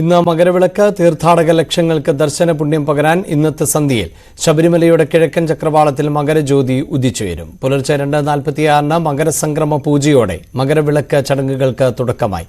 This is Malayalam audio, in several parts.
ഇന്ന് മകരവിളക്ക് തീർത്ഥാടക ലക്ഷങ്ങൾക്ക് ദർശന പുണ്യം പകരാൻ ഇന്നത്തെ സന്ധ്യയിൽ ശബരിമലയുടെ കിഴക്കൻ ചക്രവാളത്തിൽ മകരജ്യോതി ഉദിച്ചുയരും പുലർച്ചെ രണ്ട് നാൽപ്പത്തിയാറിന് മകരസംക്രമ പൂജയോടെ മകരവിളക്ക് ചടങ്ങുകൾക്ക് തുടക്കമായി.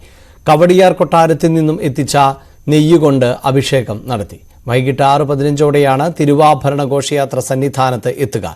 കവടിയാർ കൊട്ടാരത്തിൽ നിന്നും എത്തിച്ച നെയ്യുകൊണ്ട് അഭിഷേകം നടത്തി. വൈകിട്ട് ആറ് പതിനഞ്ചോടെയാണ് തിരുവാഭരണ ഘോഷയാത്ര സന്നിധാനത്ത് എത്തുക.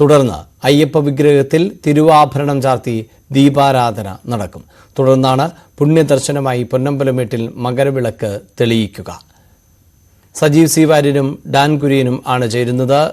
തുടർന്ന് അയ്യപ്പ വിഗ്രഹത്തിൽ തിരുവാഭരണം ചാർത്തി ദീപാരാധന നടക്കും. തുടർന്നാണ് പുണ്യദർശനമായി പൊന്നമ്പലമേട്ടിൽ മകരവിളക്ക് തെളിയിക്കുക. സജീവ് സി വാര്യനും ഡാൻ കുര്യനും ആണ് ചേരുന്നത്.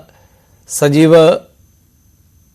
സജീവ്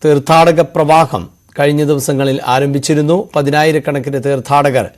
തീർത്ഥാടക പ്രവാഹം കഴിഞ്ഞ ദിവസങ്ങളിൽ ആരംഭിച്ചിരുന്നു. പതിനായിരക്കണക്കിന് തീർത്ഥാടകർ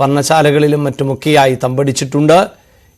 പർണശാലകളിലും മറ്റുമൊക്കെയായി തമ്പടിച്ചിട്ടുണ്ട്.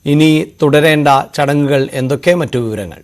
ഇനി തുടരേണ്ട ചടങ്ങുകൾ എന്തൊക്കെ? മറ്റു വിവരങ്ങൾ.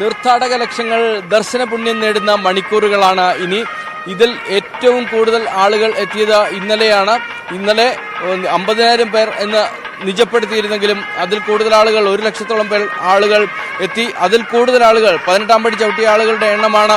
തീർത്ഥാടക ലക്ഷങ്ങൾ ദർശന പുണ്യം നേടുന്ന മണിക്കൂറുകളാണ് ഇനി. ഇതിൽ ഏറ്റവും കൂടുതൽ ആളുകൾ എത്തിയത് ഇന്നലെയാണ്. ഇന്നലെ അമ്പതിനായിരം പേർ എന്ന് നിജപ്പെടുത്തിയിരുന്നെങ്കിലും അതിൽ കൂടുതൽ ആളുകൾ ഒരു ലക്ഷത്തോളം പേർ ആളുകൾ എത്തി. അതിൽ കൂടുതൽ ആളുകൾ പതിനെട്ടാം പടി ചവിട്ടിയ ആളുകളുടെ എണ്ണമാണ്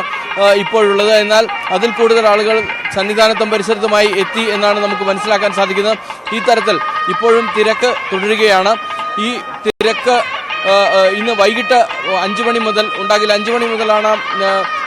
ഇപ്പോഴുള്ളത്. എന്നാൽ അതിൽ കൂടുതൽ ആളുകൾ സന്നിധാനത്തും പരിസരത്തുമായി എത്തി എന്നാണ് നമുക്ക് മനസ്സിലാക്കാൻ സാധിക്കുന്നത്. ഈ തരത്തിൽ ഇപ്പോഴും തിരക്ക് തുടരുകയാണ്. ഈ തിരക്ക് ഇന്ന് വൈകിട്ട് അഞ്ചു മണി മുതൽ ഉണ്ടാകില്ല അഞ്ചു മണി മുതലാണ്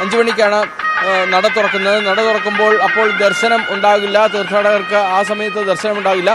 അഞ്ചു മണിക്കാണ് നട തുറക്കുന്നത്. നട തുറക്കുമ്പോൾ അപ്പോൾ ദർശനം ഉണ്ടാകില്ല. തീർത്ഥാടകർക്ക് ആ സമയത്ത് ദർശനം ഉണ്ടാകില്ല.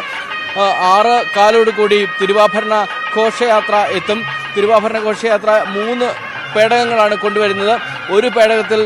ആറ് കാലോട് കൂടി തിരുവാഭരണ ഘോഷയാത്ര എത്തും. തിരുവാഭരണ ഘോഷയാത്ര മൂന്ന് പേടകങ്ങളാണ് കൊണ്ടുവരുന്നത്. ഒരു പേടകത്തിൽ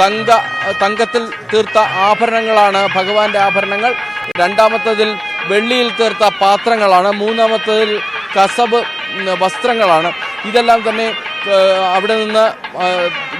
തങ്ക തങ്കത്തിൽ തീർത്ത ആഭരണങ്ങളാണ് ഭഗവാന്റെ ആഭരണങ്ങൾ. രണ്ടാമത്തതിൽ വെള്ളിയിൽ തീർത്ത പാത്രങ്ങളാണ്. മൂന്നാമത്തതിൽ കസബ് വസ്ത്രങ്ങളാണ്. ഇതെല്ലാം തന്നെ അവിടെ നിന്ന്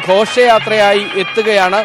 ഘോഷയാത്രയായി എത്തുകയാണ്.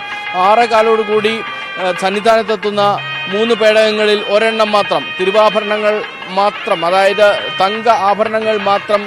ആറ് കാലോടുകൂടി ആ, സന്നിധാനത്തെത്തുന്ന മൂന്ന് പേടകങ്ങളിൽ ഒരെണ്ണം മാത്രം തിരുവാഭരണങ്ങൾ മാത്രം അതായത് തങ്ക ആഭരണങ്ങൾ മാത്രം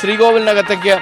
ശ്രീകോവിലിനകത്തേക്ക്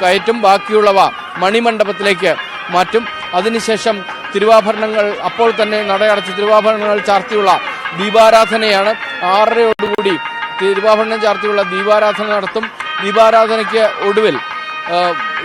കയറ്റും. ബാക്കിയുള്ളവ മണിമണ്ഡപത്തിലേക്ക് മാറ്റും. അതിനുശേഷം തിരുവാഭരണങ്ങൾ അപ്പോൾ തന്നെ നടയടച്ച് തിരുവാഭരണങ്ങൾ ചാർത്തിയുള്ള ദീപാരാധനയാണ്. ആറരയോടുകൂടി തിരുവാഭരണം ചാർത്തിയുള്ള ദീപാരാധന നടത്തും. ദീപാരാധനയ്ക്ക് ഒടുവിൽ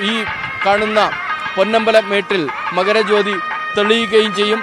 ഈ കാണുന്ന പൊന്നമ്പല മേട്ടിൽ മകരജ്യോതി തെളിയുകയും ചെയ്യും.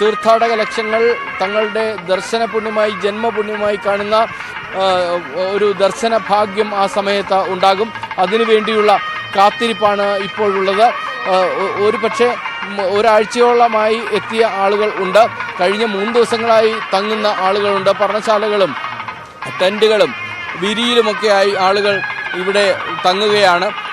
തീർത്ഥാടക ലക്ഷങ്ങൾ തങ്ങളുടെ ദർശന പുണ്യമായി ജന്മപുണ്യമായി കാണുന്ന ഒരു ദർശന ഭാഗ്യം ആ സമയത്ത് ഉണ്ടാകും. അതിനുവേണ്ടിയുള്ള കാത്തിരിപ്പാണ് ഇപ്പോഴുള്ളത്. ഒരു പക്ഷേ ഒരാഴ്ചയോളമായി എത്തിയ ആളുകൾ ഉണ്ട്. കഴിഞ്ഞ മൂന്ന് ദിവസങ്ങളായി തങ്ങുന്ന ആളുകളുണ്ട്. പർണശാലകളും ടെന്റുകളും വിരിയിലുമൊക്കെയായി ആളുകൾ ഇവിടെ തങ്ങുകയാണ്.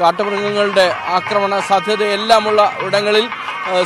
കാട്ടുമൃഗങ്ങളുടെ ആക്രമണ സാധ്യതയെല്ലാമുള്ള ഇടങ്ങളിൽ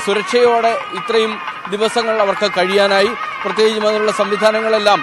സുരക്ഷയോടെ ഇത്രയും ദിവസങ്ങൾ അവർക്ക് കഴിയാനായി. പ്രത്യേകിച്ചും അതിനുള്ള സംവിധാനങ്ങളെല്ലാം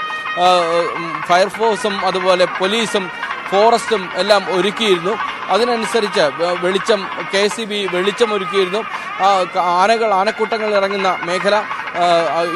ഫയർഫോഴ്സും അതുപോലെ പോലീസും ഫോറസ്റ്റും എല്ലാം ഒരുക്കിയിരുന്നു. അതിനനുസരിച്ച് വെളിച്ചം കെ സി ബി വെളിച്ചം ഒരുക്കിയിരുന്നു. ആനകൾ ആനക്കൂട്ടങ്ങൾ ഇറങ്ങുന്ന മേഖല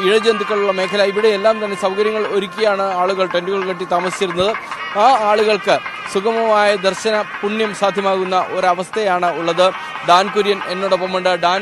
ഇഴജന്തുക്കളുള്ള മേഖല. ഇവിടെയെല്ലാം തന്നെ സൗകര്യങ്ങൾ ഒരുക്കിയാണ് ആളുകൾ ടെന്റുകൾ കെട്ടി താമസിച്ചിരുന്നത്. ആ ആളുകൾക്ക് സുഗമമായ ദർശന പുണ്യം സാധ്യമാകുന്ന ഒരവസ്ഥയാണ് ഉള്ളത്. ഡാൻ കുര്യൻ എന്നോടൊപ്പമുണ്ട് ഡാൻ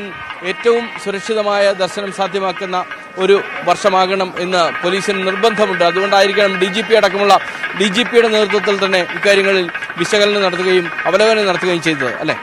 ഏറ്റവും സുരക്ഷിതമായ ദർശനം സാധ്യമാക്കുന്ന ഒരു വർഷമാകണം എന്ന് പോലീസിന് നിർബന്ധമുണ്ട്. അതുകൊണ്ടായിരിക്കണം ഡി ജി പി അടക്കമുള്ള ഡി ജി പിയുടെ നേതൃത്വത്തിൽ തന്നെ ഇക്കാര്യങ്ങളിൽ വിശകലനം നടത്തുകയും അവലോകനം നടത്തുകയും ചെയ്തത് അല്ലേ?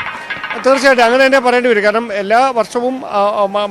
തീർച്ചയായിട്ടും. അങ്ങനെ തന്നെ പറയേണ്ടി വരും. കാരണം എല്ലാ വർഷവും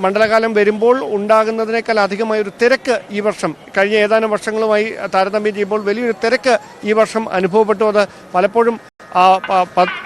മണ്ഡലകാലം വരുമ്പോൾ ഉണ്ടാകുന്നതിനേക്കാൾ അധികമായ ഒരു തിരക്ക് ഈ വർഷം കഴിഞ്ഞ ഏതാനും വർഷങ്ങളുമായി താരതമ്യം ചെയ്യുമ്പോൾ വലിയൊരു തിരക്ക് ഈ വർഷം അനുഭവപ്പെട്ടു. അത് പലപ്പോഴും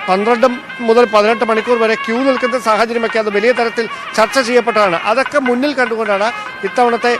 പന്ത്രണ്ട് മുതൽ പതിനെട്ട് മണിക്കൂർ വരെ ക്യൂ നിൽക്കുന്ന സാഹചര്യമൊക്കെ അത് വലിയ തരത്തിൽ ചർച്ച ചെയ്യപ്പെട്ടതാണ്. അതൊക്കെ മുന്നിൽ കണ്ടുകൊണ്ടാണ് ഇത്തവണത്തെ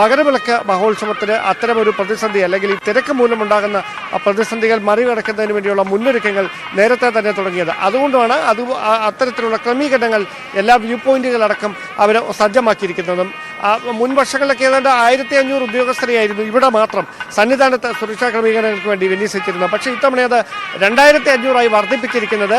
മകരവിളക്ക് മഹോത്സവത്തിന് അത്തരമൊരു പ്രതിസന്ധി അല്ലെങ്കിൽ ഈ തിരക്ക് മൂലമുണ്ടാകുന്ന പ്രതിസന്ധികൾ മറികടക്കുന്നതിന് വേണ്ടിയുള്ള മുന്നൊരുക്കങ്ങൾ നേരത്തെ തന്നെ തുടങ്ങിയത്. അതുകൊണ്ടാണ് അത് അത്തരത്തിലുള്ള ക്രമീകരണങ്ങൾ എല്ലാ വ്യൂ പോയിന്റുകളടക്കം അവർ സജ്ജമാക്കിയിരിക്കുന്നതും. മുൻവർഷങ്ങളിലൊക്കെ മുൻ വർഷങ്ങളിലൊക്കെ ഏതാണ്ട് ആയിരത്തി അഞ്ഞൂറ് ഉദ്യോഗസ്ഥരെയായിരുന്നു. ഇവിടെ മാത്രം സന്നിധാനത്ത് സുരക്ഷാ ക്രമീകരണങ്ങൾക്ക് വേണ്ടി വിന്യസിച്ചിരുന്നത്. പക്ഷേ ഇത്തവണ അത് രണ്ടായിരത്തി അഞ്ഞൂറായി വർദ്ധിപ്പിച്ചിരിക്കുന്നത്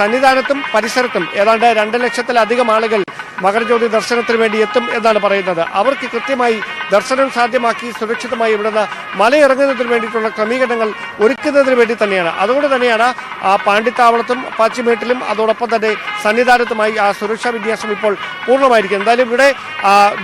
സന്നിധാനത്തും പരിസരത്തും ഏതാണ്ട് രണ്ട് ലക്ഷത്തിലധികം ആളുകൾ മകരജ്യോതി ദർശനത്തിന് വേണ്ടി എത്തും എന്നാണ് പറയുന്നത്. അവർക്ക് കൃത്യമായി ദർശനം സാധ്യമാക്കി സുരക്ഷിതമായി ഇവിടുന്ന് മലയിറങ്ങുന്നതിന് വേണ്ടിയിട്ടുള്ള ക്രമീകരണങ്ങൾ ഒരുക്കുന്നതിന് വേണ്ടി തന്നെയാണ്. അതുകൊണ്ട് തന്നെയാണ് ആ പാണ്ഡിത്താവളത്തും പാച്ചിമേട്ടിലും അതോടൊപ്പം തന്നെ സന്നിധാനത്തുമായി ആ സുരക്ഷാ വിന്യാസം ഇപ്പോൾ പൂർണമായിരിക്കും എന്തായാലും ഇവിടെ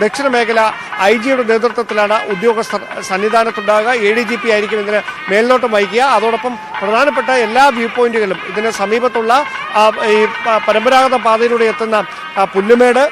ദക്ഷിണ മേഖല ഐ ജിയുടെ നേതൃത്വത്തിലാണ് ഉദ്യോഗസ്ഥർ സന്നിധാനത്തുണ്ടാകുക എ ഡി ജി പി ആയിരിക്കും ഇതിന് മേൽനോട്ടം വഹിക്കുക. അതോടൊപ്പം പ്രധാനപ്പെട്ട എല്ലാ വ്യൂ പോയിന്റുകളും ഇതിന് സമീപത്തുള്ള ഈ പരമ്പരാഗത പാതയിലൂടെ എത്തുന്ന പുല്ലുമേട്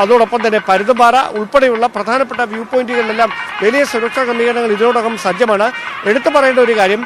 അതോടൊപ്പം തന്നെ പരുതുപാറ ഉൾപ്പെടെയുള്ള പ്രധാനപ്പെട്ട വ്യൂ പോയിന്റുകളിലെല്ലാം വലിയ സുരക്ഷാ ക്രമീകരണങ്ങൾ ഇതിനോടകം സജ്ജമാണ്. എടുത്തു പറയേണ്ട ഒരു കാര്യം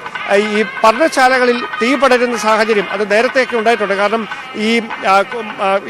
ഈ പർണശാലകളിൽ തീ പടരുന്ന സാഹചര്യം അത് നേരത്തെയൊക്കെ ഉണ്ടായിട്ടുണ്ട്. കാരണം ഈ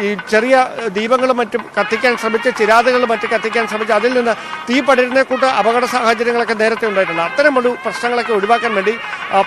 ഈ ചെറിയ ദീപങ്ങളും മറ്റും കത്തിക്കാൻ ശ്രമിച്ച് ചിരാതുകളും മറ്റും കത്തിക്കാൻ ശ്രമിച്ച് അതിൽ നിന്ന് തീ പടരുന്ന കൂട്ട അപകട സാഹചര്യങ്ങളൊക്കെ നേരത്തെ ഉണ്ടായിട്ടുണ്ട്. അത്തരമൊരു പ്രശ്നങ്ങളൊക്കെ ഒഴിവാക്കാൻ വേണ്ടി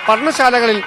പർണശാലകളിൽ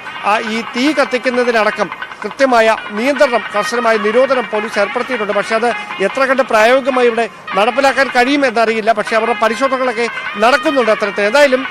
ഈ തീ കത്തിക്കുന്നതിനടക്കം കൃത്യമായ നിയന്ത്രണം കർശനമായ നിരോധനം പോലീസ് ഏർപ്പെടുത്തിയിട്ടുണ്ട്. പക്ഷേ അത് എത്ര കണ്ട് പ്രായോഗികമായി ഇവിടെ നടപ്പിലാക്കാൻ കഴിയുമെന്നറിയില്ല പക്ഷേ അവരുടെ പരിശോധനകളൊക്കെ നടക്കുന്നുണ്ട് അത്തരത്തിൽ. ഏതായാലും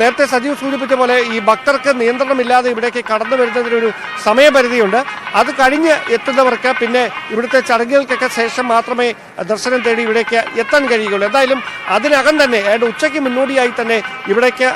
നേരത്തെ സജീവ് സൂചിപ്പിച്ച പോലെ ഈ ഭക്തർക്ക് നിയന്ത്രണമില്ലാതെ ഇവിടേക്ക് കടന്നു വരുന്നതിനൊരു സമയപരിധിയുണ്ട്. അത് കഴിഞ്ഞ് എത്തുന്നവർക്ക് പിന്നെ ഇവിടുത്തെ ചടങ്ങുകൾക്കൊക്കെ ശേഷം മാത്രമേ ദർശനം തേടി ഇവിടേക്ക് എത്താൻ കഴിയുകയുള്ളൂ. എന്തായാലും അതിനകം തന്നെ അതിന്റെ ഉച്ചയ്ക്ക് മുന്നോടിയായി തന്നെ ഇവിടേക്ക്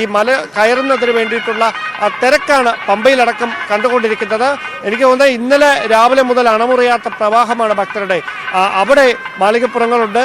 ഈ മല കയറുന്നതിന് വേണ്ടിയിട്ടുള്ള തിരക്കാണ് പമ്പയിലടക്കം കണ്ടുകൊണ്ടിരിക്കുന്നത്. എനിക്ക് തോന്നുന്നത് ഇന്നലെ രാവിലെ മുതൽ അണമുറിയാത്ത പ്രവാഹമാണ് ഭക്തരുടെ. അവിടെ മാളികപ്പുറങ്ങളുണ്ട്.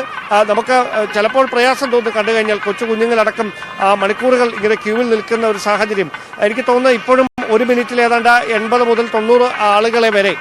നമുക്ക് ചിലപ്പോൾ പ്രയാസം തോന്നുന്നു കണ്ടു കഴിഞ്ഞാൽ കൊച്ചു കുഞ്ഞുങ്ങളടക്കം ആ, മണിക്കൂറുകൾ ഇങ്ങനെ ക്യൂവിൽ നിൽക്കുന്ന ഒരു സാഹചര്യം. എനിക്ക് തോന്നുന്നത് ഇപ്പോഴും ഒരു മിനിറ്റിൽ ഏതാണ്ട് എൺപത് മുതൽ തൊണ്ണൂറ് ആളുകളെ വരെ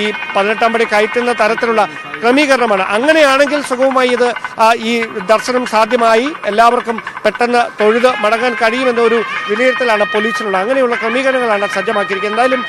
ഈ പതിനെട്ടാം പടി കയറ്റുന്ന തരത്തിലുള്ള ക്രമീകരണമാണ്. അങ്ങനെയാണെങ്കിൽ സുഗമമായി ഇത് ഈ ദർശനം സാധ്യമായി. എല്ലാവർക്കും പെട്ടെന്ന് തൊഴുത് മടങ്ങാൻ കഴിയുമെന്ന ഒരു വിലയിരുത്തലാണ് പോലീസിനുള്ള അങ്ങനെയുള്ള ക്രമീകരണങ്ങളാണ് സജ്ജമാക്കിയിരിക്കുന്നത്. എന്തായാലും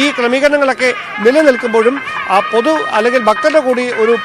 ഈ ക്രമീകരണങ്ങളൊക്കെ നിലനിൽക്കുമ്പോഴും പൊതു അല്ലെങ്കിൽ ഭക്തരുടെ കൂടി ഒരു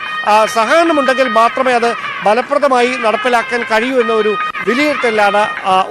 സഹകരണമുണ്ടെങ്കിൽ മാത്രമേ അത് ഫലപ്രദമായി നടപ്പിലാക്കാൻ കഴിയൂ എന്ന ഒരു വിലയിരുത്തലാണ്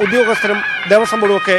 ഉദ്യോഗസ്ഥരും ദേവസ്വം ബോർഡും ഒക്കെ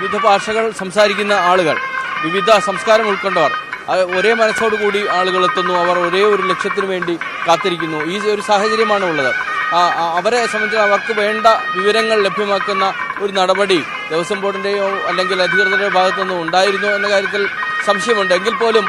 വിവിധ ഭാഷകൾ സംസാരിക്കുന്ന ആളുകൾ വിവിധ സംസ്കാരം ഉൾക്കൊണ്ടവർ ഒരേ മനസ്സോടുകൂടി ആളുകൾ എത്തുന്നു അവർ ഒരേ ഒരു ലക്ഷ്യത്തിന് വേണ്ടി കാത്തിരിക്കുന്നു. ഈ ഒരു സാഹചര്യമാണ് ഉള്ളത്. അവരെ സംബന്ധിച്ച് അവർക്ക് വേണ്ട വിവരങ്ങൾ ലഭ്യമാക്കുന്ന ഒരു നടപടി ദേവസ്വം ബോർഡിന്റെയോ അല്ലെങ്കിൽ അധികൃതരുടെയോ ഭാഗത്തുനിന്നോ ഉണ്ടായിരുന്നു എന്ന കാര്യത്തിൽ സംശയമുണ്ട്. എങ്കിൽ പോലും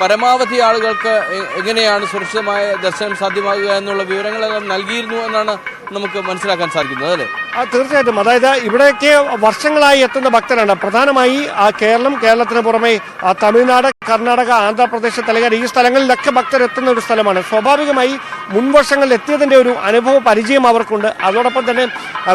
പരമാവധി ആളുകൾക്ക് എങ്ങനെയാണ് സുരക്ഷിതമായ ദർശനം സാധ്യമാകുക എന്നുള്ള വിവരങ്ങളെല്ലാം നൽകിയിരുന്നു എന്നാണ് നമുക്ക് മനസ്സിലാക്കാൻ സാധിക്കുന്നത് അല്ലേ? തീർച്ചയായിട്ടും. അതായത് ഇവിടേക്ക് വർഷങ്ങളായി എത്തുന്ന ഭക്തരാണ്. പ്രധാനമായി ആ കേരളം കേരളത്തിന് പുറമെ ആ തമിഴ്നാട് കർണാടക ആന്ധ്രാപ്രദേശ് തെലങ്കാന ഈ സ്ഥലങ്ങളിലൊക്കെ ഭക്തർ എത്തുന്ന ഒരു സ്ഥലമാണ്. സ്വാഭാവികമായി മുൻവർഷങ്ങളിൽ എത്തിയതിന്റെ ഒരു അനുഭവ പരിചയം അവർക്കുണ്ട്. അതോടൊപ്പം തന്നെ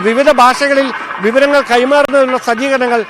വിവിധ ഭാഷകളിൽ വിവരങ്ങൾ കൈമാറുന്നതിനുള്ള സജ്ജീകരണങ്ങൾ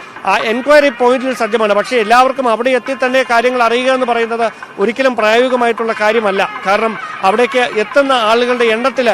എൻക്വയറി പോയിന്റിൽ സജ്ജമാണ്. പക്ഷേ എല്ലാവർക്കും അവിടെ എത്തി തന്നെ കാര്യങ്ങൾ അറിയുക എന്ന് പറയുന്നത് ഒരിക്കലും പ്രായോഗികമായിട്ടുള്ള കാര്യമല്ല. കാരണം അവിടേക്ക് എത്തുന്ന ആളുകളുടെ എണ്ണത്തിൽ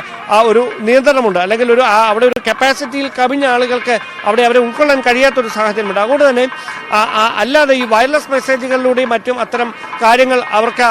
ഒരു നിയന്ത്രണമുണ്ട്. അല്ലെങ്കിൽ ഒരു അവിടെ ഒരു കപ്പാസിറ്റിയിൽ കവിഞ്ഞ ആളുകൾക്ക് അവിടെ അവരെ ഉൾക്കൊള്ളാൻ കഴിയാത്തൊരു സാഹചര്യമുണ്ട്. അതുകൊണ്ട് തന്നെ അല്ലാതെ ഈ വയർലെസ് മെസ്സേജുകളിലൂടെയും മറ്റും അത്തരം കാര്യങ്ങൾ അവർക്ക്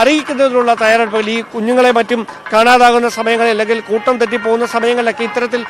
അറിയിക്കുന്നതിനുള്ള തയ്യാറെടുപ്പുകൾ ഈ കുഞ്ഞുങ്ങളെ മറ്റും കാണാതാകുന്ന സമയങ്ങളിൽ അല്ലെങ്കിൽ കൂട്ടം തെറ്റിപ്പോകുന്ന സമയങ്ങളിലൊക്കെ ഇത്തരത്തിൽ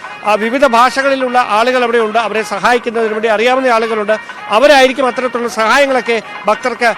വിവിധ ഭാഷകളിലുള്ള ആളുകൾ അവിടെ ഉണ്ട്. അവരെ സഹായിക്കുന്നതിന് വേണ്ടി അറിയാവുന്ന ആളുകളുണ്ട്. അവരായിരിക്കും അത്തരത്തിലുള്ള സഹായങ്ങളൊക്കെ ഭക്തർക്ക്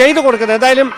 ചെയ്തു കൊടുക്കുന്നത്. എന്തായാലും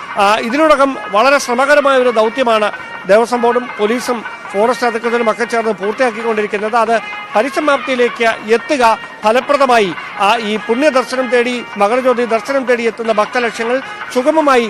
ഇതിനോടകം വളരെ ശ്രമകരമായ ഒരു ദൗത്യമാണ് ദേവസ്വം ബോർഡും പോലീസും ഫോറസ്റ്റ് അധികൃതരും ഒക്കെ ചേർന്ന് പൂർത്തിയാക്കിക്കൊണ്ടിരിക്കുന്നത്. അത് പരിസമാപ്തിയിലേക്ക് എത്തുക ഫലപ്രദമായി. ആ ഈ പുണ്യദർശനം തേടി മകരജ്യോതി ദർശനം തേടി എത്തുന്ന ഭക്തലക്ഷ്യങ്ങൾ സുഗമമായി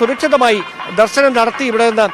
സുരക്ഷിതമായി ദർശനം നടത്തി ഇവിടെ നിന്ന്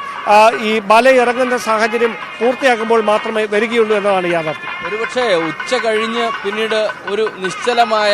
ഈ മല ഇറങ്ങുന്ന സാഹചര്യം പൂർത്തിയാക്കുമ്പോൾ മാത്രമേ വരികയുള്ളൂ എന്നതാണ് യാഥാർത്ഥ്യം. ഒരുപക്ഷെ ഉച്ച കഴിഞ്ഞ് പിന്നീട് ഒരു നിശ്ചലമായ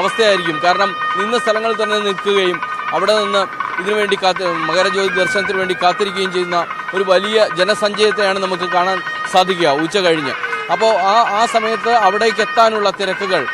അവസ്ഥയായിരിക്കും. കാരണം നിന്ന സ്ഥലങ്ങളിൽ തന്നെ നിൽക്കുകയും അവിടെ നിന്ന് ഇതിനുവേണ്ടി കാത്ത് മകരജ്യോതി ദർശനത്തിന് വേണ്ടി കാത്തിരിക്കുകയും ചെയ്യുന്ന ഒരു വലിയ ജനസഞ്ചയത്തെയാണ് നമുക്ക് കാണാൻ സാധിക്കുക ഉച്ച കഴിഞ്ഞ്. അപ്പോൾ ആ ആ സമയത്ത് അവിടേക്ക് എത്താനുള്ള തിരക്കുകൾ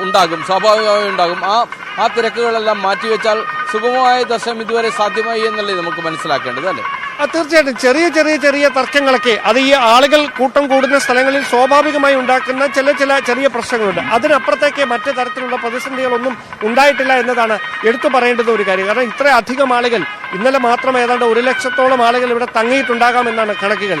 ഉണ്ടാകും. സ്വാഭാവികമായി ഉണ്ടാകും. ആ ആ തിരക്കുകളെല്ലാം മാറ്റിവെച്ചാൽ സുഗമമായ ദർശനം ഇതുവരെ സാധ്യമായി എന്നല്ലേ നമുക്ക് മനസ്സിലാക്കേണ്ടത് അല്ലേ? തീർച്ചയായിട്ടും. ചെറിയ ചെറിയ ചെറിയ തർക്കങ്ങളൊക്കെ. അത് ഈ ആളുകൾ കൂട്ടം കൂടുന്ന സ്ഥലങ്ങളിൽ സ്വാഭാവികമായി ഉണ്ടാക്കുന്ന ചില ചില ചെറിയ പ്രശ്നങ്ങളുണ്ട്. അതിനപ്പുറത്തേക്ക് മറ്റു തരത്തിലുള്ള പ്രതിസന്ധികളൊന്നും ഉണ്ടായിട്ടില്ല എന്നതാണ് എടുത്തു പറയേണ്ടുന്ന ഒരു കാര്യം. കാരണം ഇത്ര അധികം ആളുകൾ ഇന്നലെ മാത്രം ഏതാണ്ട് ഒരു ലക്ഷത്തോളം ആളുകൾ ഇവിടെ തങ്ങിയിട്ടുണ്ടാകാം എന്നാണ് കണക്കുകൾ.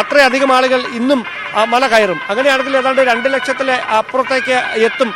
അത്രയധികം ആളുകൾ ഇന്നും മല കയറും. അങ്ങനെയാണെങ്കിൽ ഏതാണ്ട് രണ്ട് ലക്ഷത്തിലെ അപ്പുറത്തേക്ക് എത്തും.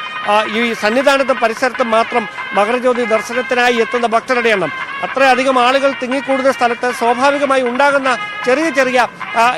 ഈ സന്നിധാനത്തും പരിസരത്തും മാത്രം മകരജ്യോതി ദർശനത്തിനായി എത്തുന്ന ഭക്തരുടെ എണ്ണം. അത്രയധികം ആളുകൾ തിങ്ങിക്കൂടുന്ന സ്ഥലത്ത് സ്വാഭാവികമായി ഉണ്ടാകുന്ന ചെറിയ ചെറിയ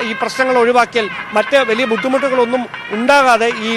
ഈ പ്രശ്നങ്ങൾ ഒഴിവാക്കിയാൽ മറ്റ് വലിയ ബുദ്ധിമുട്ടുകളൊന്നും ഉണ്ടാകാതെ ഈ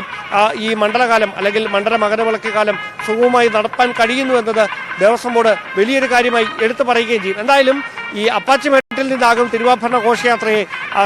ഈ മണ്ഡലകാലം അല്ലെങ്കിൽ മണ്ഡല മകരവിളക്ക് കാലം സുഗമമായി നടത്താൻ കഴിയുന്നു എന്നത് ദേവസ്വം ബോർഡ് വലിയൊരു കാര്യമായി എടുത്തു പറയുകയും ചെയ്യും. എന്തായാലും ഈ അപ്പാച്ചിമേട്ടിൽ നിന്നാകും തിരുവാഭരണ ഘോഷയാത്രയെ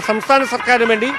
സംസ്ഥാന സർക്കാരിന് വേണ്ടി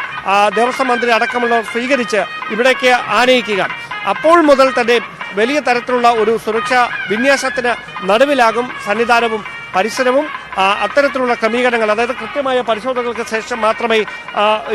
ദേവസ്വം മന്ത്രി അടക്കമുള്ളവർ സ്വീകരിച്ച് ഇവിടേക്ക് ആനയിക്കുക. അപ്പോൾ മുതൽ തന്നെ വലിയ തരത്തിലുള്ള ഒരു സുരക്ഷാ വിന്യാസത്തിന് നടുവിലാകും സന്നിധാനവും പരിസരവും. അത്തരത്തിലുള്ള ക്രമീകരണങ്ങൾ അതായത് കൃത്യമായ പരിശോധനകൾക്ക് ശേഷം മാത്രമേ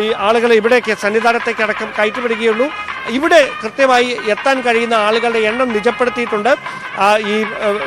ഈ ആളുകളെ ഇവിടേക്ക് സന്നിധാനത്തേക്ക് അടക്കം കയറ്റിവിടുകയുള്ളൂ. ഇവിടെ കൃത്യമായി എത്താൻ കഴിയുന്ന ആളുകളുടെ എണ്ണം നിജപ്പെടുത്തിയിട്ടുണ്ട്. ഈ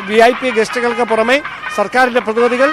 വി ഐ പി ഗസ്റ്റുകൾക്ക് പുറമെ സർക്കാരിന്റെ പ്രതിനിധികൾ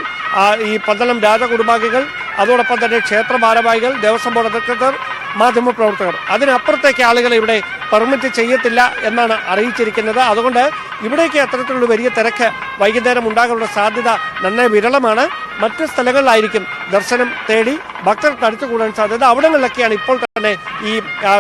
ഈ പന്തളം രാജകുടുംബാംഗങ്ങൾ അതോടൊപ്പം തന്നെ ക്ഷേത്ര ഭാരവാഹികൾ ദേവസ്വം ബോർഡ് അധികൃതർ മാധ്യമപ്രവർത്തകർ. അതിനപ്പുറത്തേക്ക് ആളുകൾ ഇവിടെ പെർമിറ്റ് ചെയ്യത്തില്ല എന്നാണ് അറിയിച്ചിരിക്കുന്നത്. അതുകൊണ്ട് ഇവിടേക്ക് അത്തരത്തിലുള്ള വലിയ തിരക്ക് വൈകുന്നേരം ഉണ്ടാകാനുള്ള സാധ്യത നന്നായി വിരളമാണ്. മറ്റ് സ്ഥലങ്ങളിലായിരിക്കും ദർശനം തേടി ഭക്തർ തടിച്ചുകൂടാൻ സാധ്യത. അവിടങ്ങളിലൊക്കെയാണ് ഇപ്പോൾ തന്നെ ഈ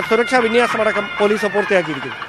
സുരക്ഷാ വിന്യാസമടക്കം പോലീസ് പൂർത്തിയാക്കിയിരിക്കുന്നത്.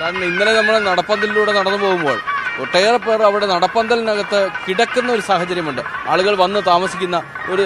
കാരണം ഇന്നലെ നമ്മൾ നടപ്പന്തലിലൂടെ നടന്നു പോകുമ്പോൾ ഒട്ടേറെ പേർ അവിടെ നടപ്പന്തലിനകത്ത് കിടക്കുന്ന ഒരു സാഹചര്യമുണ്ട്. ആളുകൾ വന്ന് താമസിക്കുന്ന ഒരു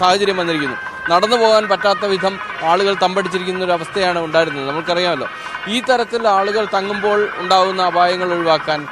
സാഹചര്യം വന്നിരിക്കുന്നു. നടന്നു പോകാൻ പറ്റാത്ത വിധം ആളുകൾ തമ്പടിച്ചിരിക്കുന്ന ഒരു അവസ്ഥയാണ് ഉണ്ടായിരുന്നത്. നമുക്കറിയാമല്ലോ. ഈ തരത്തിൽ ആളുകൾ തങ്ങുമ്പോൾ ഉണ്ടാകുന്ന അപായങ്ങൾ ഒഴിവാക്കാൻ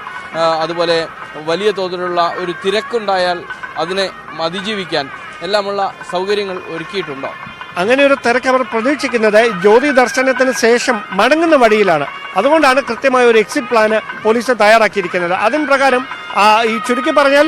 അതുപോലെ വലിയ തോതിലുള്ള ഒരു തിരക്കുണ്ടായാൽ അതിനെ അതിജീവിക്കാൻ എല്ലാമുള്ള സൗകര്യങ്ങൾ ഒരുക്കിയിട്ടുണ്ടോ? അങ്ങനെ ഒരു തിരക്ക് അവർ പ്രതീക്ഷിക്കുന്നത് ജ്യോതി ദർശനത്തിന് ശേഷം മടങ്ങുന്ന വഴിയിലാണ്. അതുകൊണ്ടാണ് കൃത്യമായ ഒരു എക്സിറ്റ് പ്ലാന് പോലീസ് തയ്യാറാക്കിയിരിക്കുന്നത്. അതിൻ പ്രകാരം ഈ ചുരുക്കി പറഞ്ഞാൽ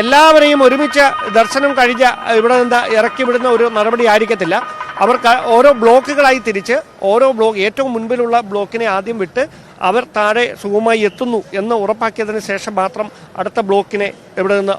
എല്ലാവരെയും ഒരുമിച്ച് ദർശനം കഴിഞ്ഞ ഇവിടെ നിന്ന് ഇറക്കി വിടുന്ന ഒരു നടപടി ആയിരിക്കത്തില്ല. അവർ ഓരോ ബ്ലോക്കുകളായി തിരിച്ച് ഓരോ ബ്ലോക്ക് ഏറ്റവും മുൻപിലുള്ള ബ്ലോക്കിനെ ആദ്യം വിട്ട് അവർ താഴെ സുഖമായി എത്തുന്നു എന്ന് ഉറപ്പാക്കിയതിന് ശേഷം മാത്രം അടുത്ത ബ്ലോക്കിനെ ഇവിടെ നിന്ന്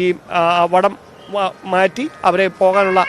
ഈ വടം മാറ്റി അവരെ പോകാനുള്ള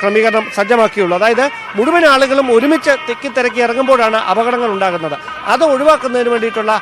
ക്രമീകരണം സജ്ജമാക്കിയുള്ളൂ. അതായത് മുഴുവൻ ആളുകളും ഒരുമിച്ച് തെക്കി തിരക്കി ഇറങ്ങുമ്പോഴാണ് അപകടങ്ങൾ ഉണ്ടാകുന്നത്. അത് ഒഴിവാക്കുന്നതിന് വേണ്ടിയിട്ടുള്ള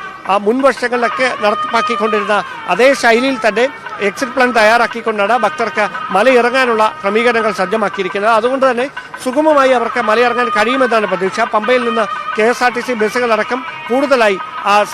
മുൻവർഷങ്ങളിലൊക്കെ നടപ്പാക്കിക്കൊണ്ടിരുന്ന അതേ ശൈലിയിൽ തന്നെ എക്സിറ്റ് പ്ലാൻ തയ്യാറാക്കിക്കൊണ്ടാണ് ഭക്തർക്ക് മലയിറങ്ങാനുള്ള ക്രമീകരണങ്ങൾ സജ്ജമാക്കിയിരിക്കുന്നത്. അതുകൊണ്ട് തന്നെ സുഗമമായി അവർക്ക് മലയിറങ്ങാൻ കഴിയുമെന്നാണ് പ്രതീക്ഷ. പമ്പയിൽ നിന്ന് K S R T C ബസ്സുകളടക്കം കൂടുതലായി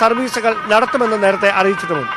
സർവീസുകൾ നടത്തുമെന്ന് നേരത്തെ അറിയിച്ചിട്ടുമുണ്ട്.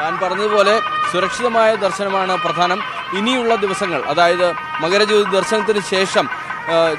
താൻ പറഞ്ഞതുപോലെ സുരക്ഷിതമായ ദർശനമാണ് പ്രധാനം. ഇനിയുള്ള ദിവസങ്ങൾ അതായത് മകരജ്യോതി ദർശനത്തിന് ശേഷം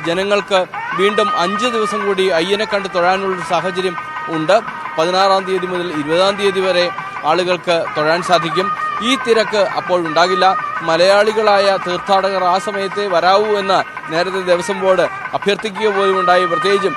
ജനങ്ങൾക്ക് വീണ്ടും അഞ്ച് ദിവസം കൂടി അയ്യനെ കണ്ട് തൊഴാനുള്ള സാഹചര്യം ഉണ്ട്. പതിനാറാം തീയതി മുതൽ ഇരുപതാം തീയതി വരെ ആളുകൾക്ക് തൊഴാൻ സാധിക്കും. ഈ തിരക്ക് അപ്പോൾ ഉണ്ടാകില്ല. മലയാളികളായ തീർത്ഥാടകർ ആ സമയത്തെ വരാവൂ എന്ന് നേരത്തെ ദേവസ്വം ബോർഡ് അഭ്യർത്ഥിക്കുക പോലും ഉണ്ടായി. പ്രത്യേകിച്ചും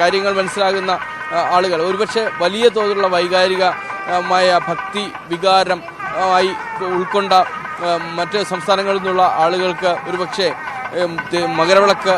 കാര്യങ്ങൾ മനസ്സിലാകുന്ന ആളുകൾ. ഒരുപക്ഷെ വലിയ തോതിലുള്ള വൈകാരികമായ ഭക്തി വികാരം ആയി ഉൾക്കൊണ്ട മറ്റ് സംസ്ഥാനങ്ങളിൽ നിന്നുള്ള ആളുകൾക്ക് ഒരുപക്ഷെ മകരവിളക്ക്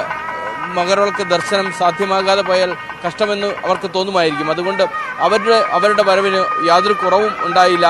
മകരവിളക്ക് ദർശനം സാധ്യമാകാതെ പോയാൽ കഷ്ടമെന്ന് അവർക്ക് തോന്നുമായിരിക്കും. അതുകൊണ്ട് അവരുടെ അവരുടെ വരവിന് യാതൊരു കുറവും ഉണ്ടായില്ല.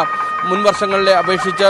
മുൻ വർഷങ്ങളിലെ അപേക്ഷിച്ച്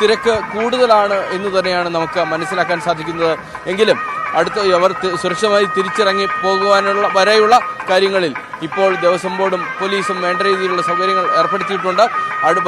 തിരക്ക് കൂടുതലാണ് എന്ന് തന്നെയാണ് നമുക്ക് മനസ്സിലാക്കാൻ സാധിക്കുന്നത്. എങ്കിലും അടുത്ത അവർ സുരക്ഷിതമായി തിരിച്ചിറങ്ങി പോകുവാനുള്ള വരെയുള്ള കാര്യങ്ങളിൽ ഇപ്പോൾ ദേവസ്വം ബോർഡും പോലീസും വേണ്ട രീതിയിലുള്ള സൗകര്യങ്ങൾ ഏർപ്പെടുത്തിയിട്ടുണ്ട്.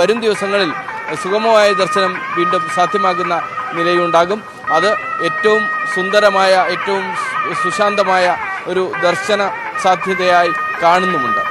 വരും ദിവസങ്ങളിൽ സുഗമമായ ദർശനം വീണ്ടും സാധ്യമാകുന്ന നിലയുണ്ടാകും അത് ഏറ്റവും സുന്ദരമായ ഏറ്റവും സുശാന്തമായ ഒരു ദർശന സാധ്യതയായി കാണുന്നുമുണ്ട്.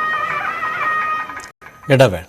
ഇടവേള.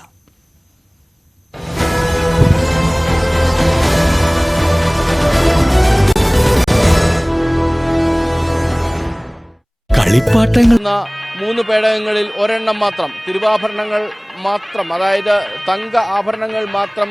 കളിപ്പാട്ടങ്ങൾ മൂന്ന് പേടകങ്ങളിൽ ഒരെണ്ണം മാത്രം തിരുവാഭരണങ്ങൾ മാത്രം അതായത് തങ്ക ആഭരണങ്ങൾ മാത്രം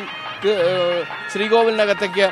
ശ്രീകോവിലിനകത്തേക്ക്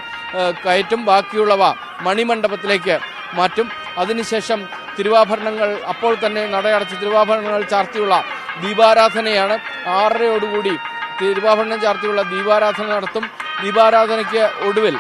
കയറ്റും. ബാക്കിയുള്ളവ മണിമണ്ഡപത്തിലേക്ക് മാറ്റും. അതിനുശേഷം തിരുവാഭരണങ്ങൾ അപ്പോൾ തന്നെ നടയടച്ച് തിരുവാഭരണങ്ങൾ ചാർത്തിയുള്ള ദീപാരാധനയാണ്. ആറരയോടുകൂടി തിരുവാഭരണം ചാർത്തിയുള്ള ദീപാരാധന നടത്തും. ദീപാരാധനയ്ക്ക് ഒടുവിൽ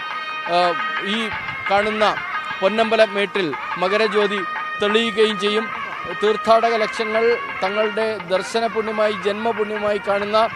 ഈ കാണുന്ന പൊന്നമ്പല മേട്ടിൽ മകരജ്യോതി തെളിയുകയും ചെയ്യും. തീർത്ഥാടക ലക്ഷ്യങ്ങൾ തങ്ങളുടെ ദർശന പുണ്യമായി ജന്മപുണ്യമായി കാണുന്ന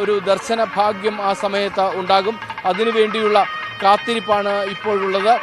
ഒരു ദർശന ഭാഗ്യം ആ സമയത്ത് ഉണ്ടാകും. അതിനുവേണ്ടിയുള്ള കാത്തിരിപ്പാണ് ഇപ്പോഴുള്ളത്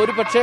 ഒരു പക്ഷേ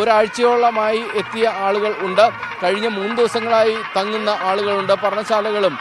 ഒരാഴ്ചയോളമായി എത്തിയ ആളുകൾ ഉണ്ട്. കഴിഞ്ഞ മൂന്ന് ദിവസങ്ങളായി തങ്ങുന്ന ആളുകളുണ്ട്. പർണശാലകളും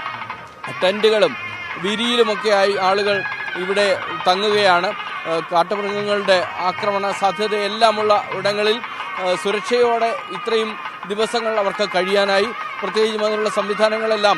ടെന്റുകളും വിരിയിലുമൊക്കെയായി ആളുകൾ ഇവിടെ തങ്ങുകയാണ്. കാട്ടുമൃഗങ്ങളുടെ ആക്രമണ സാധ്യതയെല്ലാമുള്ള ഇടങ്ങളിൽ സുരക്ഷയോടെ ഇത്രയും ദിവസങ്ങൾ അവർക്ക് കഴിയാനായി പ്രത്യേകിച്ചും അതിനുള്ള സംവിധാനങ്ങളെല്ലാം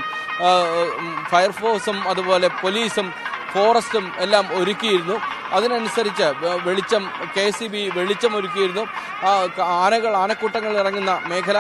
ഫയർഫോഴ്സും അതുപോലെ പോലീസും ഫോറസ്റ്റും എല്ലാം ഒരുക്കിയിരുന്നു. അതിനനുസരിച്ച് വെളിച്ചം കെ സി ബി വെളിച്ചം ഒരുക്കിയിരുന്നു. ആനകൾ ആനക്കൂട്ടങ്ങൾ ഇറങ്ങുന്ന മേഖല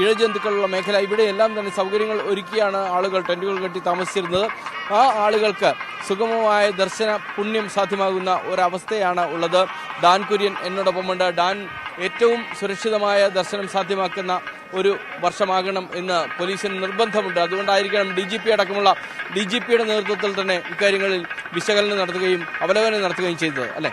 ഇഴജന്തുക്കളുള്ള മേഖല ഇവിടെയെല്ലാം തന്നെ സൗകര്യങ്ങൾ ഒരുക്കിയാണ് ആളുകൾ ടെന്റുകൾ കെട്ടി താമസിച്ചിരുന്നത്. ആ ആളുകൾക്ക് സുഗമമായ ദർശന പുണ്യം സാധ്യമാകുന്ന ഒരവസ്ഥയാണ് ഉള്ളത്. ഡാൻ കുര്യൻ എന്നോടൊപ്പമുണ്ട്. ഡാൻ ഏറ്റവും സുരക്ഷിതമായ ദർശനം സാധ്യമാക്കുന്ന ഒരു വർഷമാകണം എന്ന് പോലീസിന് നിർബന്ധമുണ്ട്. അതുകൊണ്ടായിരിക്കണം ഡി ജി പി അടക്കമുള്ള ഡി ജി പിയുടെ നേതൃത്വത്തിൽ തന്നെ ഇക്കാര്യങ്ങളിൽ വിശകലനം നടത്തുകയും അവലോകനം നടത്തുകയും ചെയ്തത് അല്ലേ?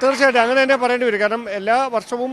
തീർച്ചയായിട്ടും അങ്ങനെ തന്നെ പറയേണ്ടി വരും. കാരണം എല്ലാ വർഷവും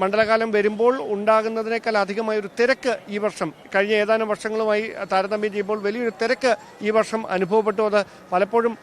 മണ്ഡലകാലം വരുമ്പോൾ ഉണ്ടാകുന്നതിനേക്കാൾ അധികമായ ഒരു തിരക്ക് ഈ വർഷം കഴിഞ്ഞ ഏതാനും വർഷങ്ങളുമായി താരതമ്യം ചെയ്യുമ്പോൾ വലിയൊരു തിരക്ക് ഈ വർഷം അനുഭവപ്പെട്ടു. അത് പലപ്പോഴും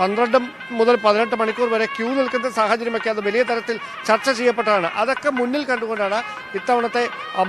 പന്ത്രണ്ട് മുതൽ പതിനെട്ട് മണിക്കൂർ വരെ ക്യൂ നിൽക്കുന്ന സാഹചര്യമൊക്കെ അത് വലിയ തരത്തിൽ ചർച്ച ചെയ്യപ്പെട്ടതാണ്. അതൊക്കെ മുന്നിൽ കണ്ടുകൊണ്ടാണ് ഇത്തവണത്തെ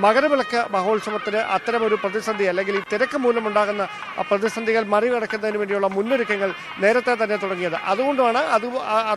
മകരവിളക്ക് മഹോത്സവത്തിന് അത്തരമൊരു പ്രതിസന്ധി അല്ലെങ്കിൽ ഈ തിരക്ക് മൂലമുണ്ടാകുന്ന പ്രതിസന്ധികൾ മറികടക്കുന്നതിന് വേണ്ടിയുള്ള മുന്നൊരുക്കങ്ങൾ നേരത്തെ തന്നെ തുടങ്ങിയത്. അതുകൊണ്ടാണ് അത്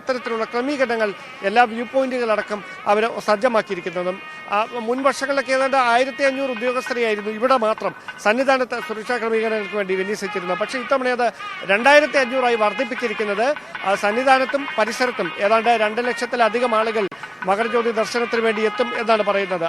അത്തരത്തിലുള്ള ക്രമീകരണങ്ങൾ എല്ലാ വ്യൂ പോയിന്റുകളടക്കം അവർ സജ്ജമാക്കിയിരിക്കുന്നതും മുൻവർഷങ്ങളിലൊക്കെ മുൻ വർഷങ്ങളിലൊക്കെ ഏതാണ്ട് ആയിരത്തി അഞ്ഞൂറ് ഉദ്യോഗസ്ഥരെയായിരുന്നു. ഇവിടെ മാത്രം സന്നിധാനത്ത് സുരക്ഷാ ക്രമീകരണങ്ങൾക്ക് വേണ്ടി വിന്യസിച്ചിരുന്നത് പക്ഷേ ഇത്തവണ അത് രണ്ടായിരത്തി അഞ്ഞൂറായി വർദ്ധിപ്പിച്ചിരിക്കുന്നത് സന്നിധാനത്തും പരിസരത്തും. ഏതാണ്ട് രണ്ട് ലക്ഷത്തിലധികം ആളുകൾ മകരജ്യോതി ദർശനത്തിന് വേണ്ടി എത്തും എന്നാണ് പറയുന്നത്.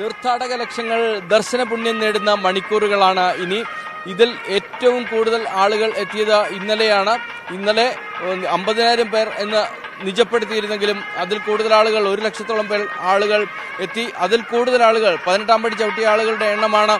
തീർത്ഥാടക ലക്ഷങ്ങൾ ദർശന പുണ്യം നേടുന്ന മണിക്കൂറുകളാണ് ഇനി. ഇതിൽ ഏറ്റവും കൂടുതൽ ആളുകൾ എത്തിയത് ഇന്നലെയാണ്. ഇന്നലെ അമ്പതിനായിരം പേർ എന്ന് നിജപ്പെടുത്തിയിരുന്നെങ്കിലും അതിൽ കൂടുതൽ ആളുകൾ ഒരു ലക്ഷത്തോളം പേർ ആളുകൾ എത്തി. അതിൽ കൂടുതൽ ആളുകൾ പതിനെട്ടാം പടി ചവിട്ടിയ ആളുകളുടെ എണ്ണമാണ്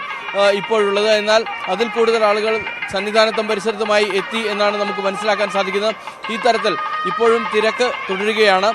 ഇപ്പോഴുള്ളത്. എന്നാൽ അതിൽ കൂടുതൽ ആളുകൾ സന്നിധാനത്തും പരിസരത്തുമായി എത്തി എന്നാണ് നമുക്ക് മനസ്സിലാക്കാൻ സാധിക്കുന്നത്. ഈ തരത്തിൽ ഇപ്പോഴും തിരക്ക് തുടരുകയാണ്.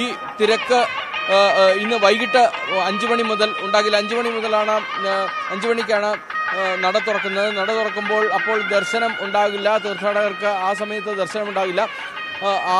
ഈ തിരക്ക് ഇന്ന് വൈകിട്ട് അഞ്ചു മണി മുതൽ ഉണ്ടാകില്ല അഞ്ചു മണി മുതലാണ് അഞ്ചു മണിക്കാണ് നട തുറക്കുന്നത്. നട തുറക്കുമ്പോൾ അപ്പോൾ ദർശനം ഉണ്ടാകില്ല. തീർത്ഥാടകർക്ക് ആ സമയത്ത് ദർശനം ഉണ്ടാകില്ല.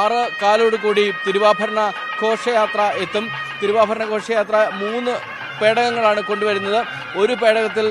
ആറ് കാലോട് കൂടി തിരുവാഭരണ ഘോഷയാത്ര എത്തും. തിരുവാഭരണ ഘോഷയാത്ര മൂന്ന് പേടകങ്ങളാണ് കൊണ്ടുവരുന്നത്. ഒരു പേടകത്തിൽ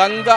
തങ്ക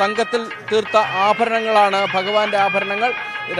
തങ്കത്തിൽ തീർത്ത ആഭരണങ്ങളാണ് ഭഗവാന്റെ ആഭരണങ്ങൾ.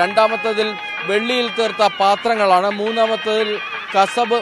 രണ്ടാമത്തതിൽ വെള്ളിയിൽ തീർത്ത പാത്രങ്ങളാണ്. മൂന്നാമത്തതിൽ കസബ്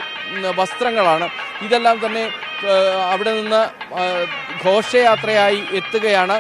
വസ്ത്രങ്ങളാണ്. ഇതെല്ലാം തന്നെ അവിടെ നിന്ന് ഘോഷയാത്രയായി എത്തുകയാണ്.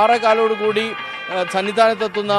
ആറേകാലോടുകൂടി സന്നിധാനത്തെത്തുന്ന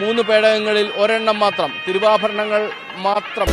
മൂന്ന് പേടകങ്ങളിൽ ഒരെണ്ണം മാത്രം. തിരുവാഭരണങ്ങൾ മാത്രം.